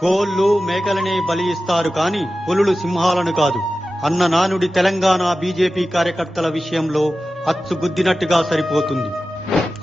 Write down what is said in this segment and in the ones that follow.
కోళ్ళు మేకలనే బలి ఇస్తారు కాని పులులు సింహాలను కాదు. అన్న నానుడి తెలంగాణ బీజేపీ కార్యకర్తల విషయంలో అచ్చుగుద్దినట్టుగా సరిపోతుంది.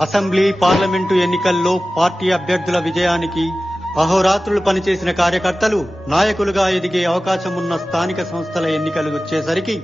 అసెంబ్లీ పార్లమెంటు ఎన్నికల్లో పార్టీ అభ్యర్థుల విజయానికి అహోరాత్రులు పనిచేసిన కార్యకర్తలు నాయకులుగా ఎదిగే అవకాశం ఉన్న స్థానిక సంస్థల ఎన్నికలు వచ్చేసరికి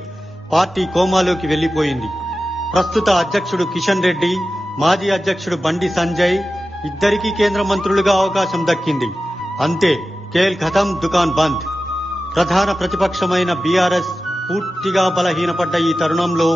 పార్టీ కోమాలోకి వెళ్ళిపోయింది ప్రస్తుత అధ్యక్షుడు కిషన్ రెడ్డి మాజీ అధ్యక్షుడు బండి సంజయ్ ఇద్దరికీ కేంద్ర మంత్రులుగా అవకాశం దక్కింది. అంతే. కేల్ ఖతం దుకాన్ బంద్. ప్రధాన ప్రతిపక్షమైన బీఆర్ఎస్ పూర్తిగా బలహీనపడ్డ ఈ తరుణంలో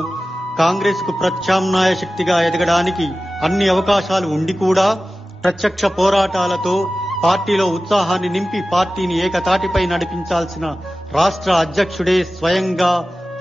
కాంగ్రెస్కు ప్రత్యామ్నాయ శక్తిగా ఎదగడానికి అన్ని అవకాశాలు ఉండి కూడా ప్రత్యక్ష పోరాటాలతో పార్టీలో ఉత్సాహాన్ని నింపి పార్టీని ఏకతాటిపై నడిపించాల్సిన రాష్ట్ర అధ్యక్షుడే స్వయంగా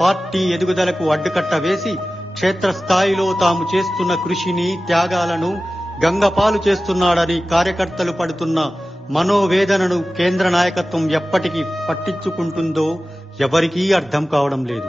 పార్టీ ఎదుగుదలకు అడ్డుకట్ట వేసి క్షేత్రస్థాయిలో తాము చేస్తున్న కృషిని త్యాగాలను గంగపాలు చేస్తున్నాడని కార్యకర్తలు పడుతున్న మనోవేదనను కేంద్ర నాయకత్వం ఎప్పటికీ పట్టించుకుంటుందో ఎవరికీ అర్థం కావడం లేదు.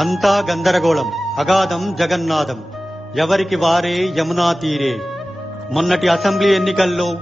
అంతా గందరగోళం అగాధం జగన్నాథం. ఎవరికి వారే యమునా తీరే. మొన్నటి అసెంబ్లీ ఎన్నికల్లో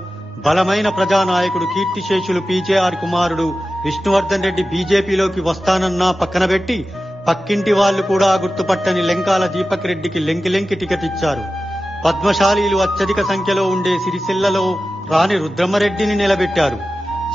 బలమైన ప్రజానాయకుడు కీర్తిశేషులు పీజేఆర్ కుమారుడు విష్ణువర్ధన్ రెడ్డి బీజేపీలోకి వస్తానన్నా పక్కన పెట్టి పక్కింటి వాళ్ళు కూడా గుర్తుపట్టని లెంకాల దీపక్ రెడ్డికి లెంకి లెంకి టికెట్ ఇచ్చారు. పద్మశాలీలు అత్యధిక సంఖ్యలో ఉండే సిరిసిల్లలో రాణి రుద్రమరెడ్డిని నిలబెట్టారు.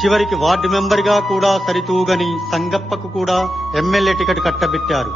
చివరికి వార్డు మెంబర్గా కూడా సరితూగని సంగప్పకు కూడా ఎమ్మెల్యే టికెట్ కట్టబెట్టారు.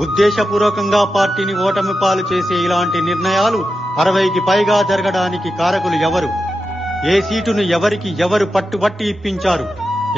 ఉద్దేశపూర్వకంగా పార్టీని ఓటమి పాలు చేసే ఇలాంటి నిర్ణయాలు అరవైకి పైగా జరగడానికి కారకులు ఎవరు? ఏ సీటును ఎవరికి ఎవరు పట్టుబట్టి ఇప్పించారు?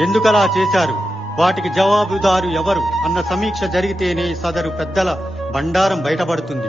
ఎందుకలా చేశారు? వాటికి జవాబుదారు ఎవరు? అన్న సమీక్ష జరిగితేనే సదరు పెద్దల బండారం బయటపడుతుంది.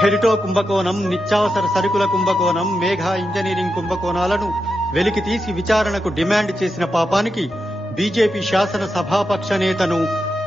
హెరిటో కుంభకోణం నిత్యావసర సరుకుల కుంభకోణం మేఘా ఇంజనీరింగ్ కుంభకోణాలను వెలికి తీసి విచారణకు డిమాండ్ చేసిన పాపానికి బీజేపీ శాసన సభాపక్ష నేతను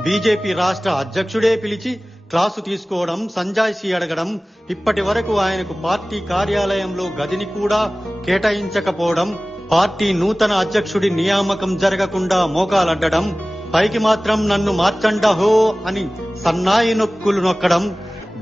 బీజేపీ రాష్ట్ర అధ్యక్షుడే పిలిచి క్లాసు తీసుకోవడం సంజాయిషీ అడగడం ఇప్పటి వరకు ఆయనకు పార్టీ కార్యాలయంలో గదిని కూడా కేటాయించకపోవడం పార్టీ నూతన అధ్యక్షుడి నియామకం జరగకుండా మోకాలడ్డడం పైకి మాత్రం నన్ను మార్చండహో అని సన్నాయి నొక్కులు నొక్కడం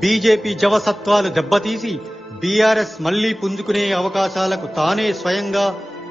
బీజేపీ జవసత్వాలు దెబ్బతీసి బీఆర్ఎస్ మళ్ళీ పుంజుకునే అవకాశాలకు తానే స్వయంగా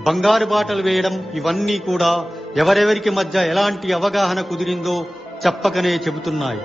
బంగారు బాటలు వేయడం ఇవన్నీ కూడా ఎవరెవరికి మధ్య ఎలాంటి అవగాహన కుదిరిందో చెప్పకనే చెబుతున్నాయి.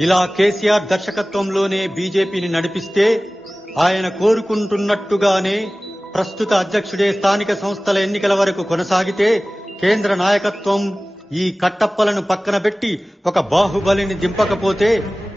ఇలా కేసీఆర్ దర్శకత్వంలోనే బీజేపీని నడిపిస్తే ఆయన కోరుకుంటున్నట్టుగానే ప్రస్తుత అధ్యక్షుడే స్థానిక సంస్థల ఎన్నికల వరకు కొనసాగితే కేంద్ర నాయకత్వం ఈ కట్టప్పలను పక్కన పెట్టి ఒక బాహుబలిని దింపకపోతే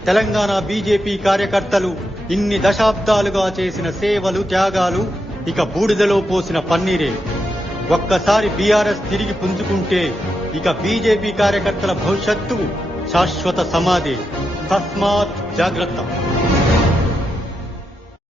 తెలంగాణ బీజేపీ కార్యకర్తలు ఇన్ని దశాబ్దాలుగా చేసిన సేవలు త్యాగాలు ఇక బూడిదలో పోసిన పన్నీరే. ఒక్కసారి బీఆర్ఎస్ తిరిగి పుంజుకుంటే ఇక బీజేపీ కార్యకర్తల భవిష్యత్తు శాశ్వత సమాధి. తస్మాత్ జాగ్రత్త.